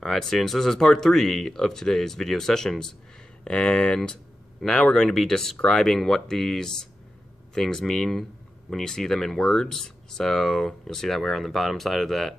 All right, students, this is part three of today's video sessions. And now we're going to be describing what these things mean when you see them in words. So you'll see that we're on the bottom side of that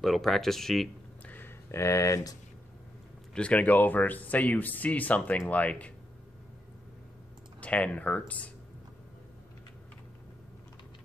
little practice sheet. And I'm just going to go over, say you see something like 10 hertz.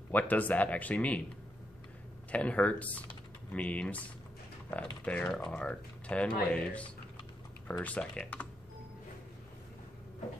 What does that actually mean? 10 hertz means that there are 10 Hi waves per second.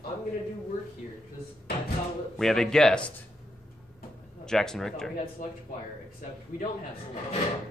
I'm gonna do work here because We have a guest, Jackson Richter. we had select choir, except we don't have select choir.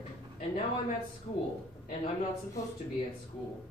And now I'm at school, and I'm not supposed to be at school,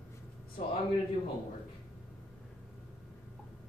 so I'm gonna do homework.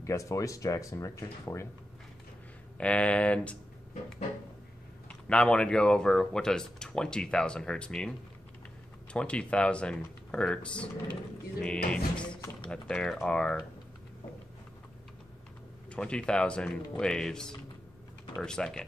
guest voice, Jackson Richter, for you. And now I wanted to go over what does 20,000 hertz mean. 20,000 hertz means that there are 20,000 waves per second.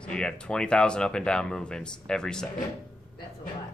So you have 20,000 up and down movements every second. That's a lot.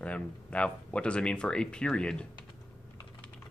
And then now, what does it mean for a period?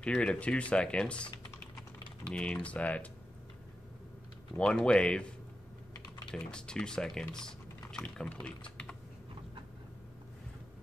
Period of two seconds means that one wave takes two seconds to complete.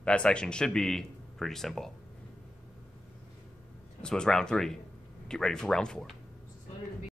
That section should be pretty simple. This was round three. Get ready for round four.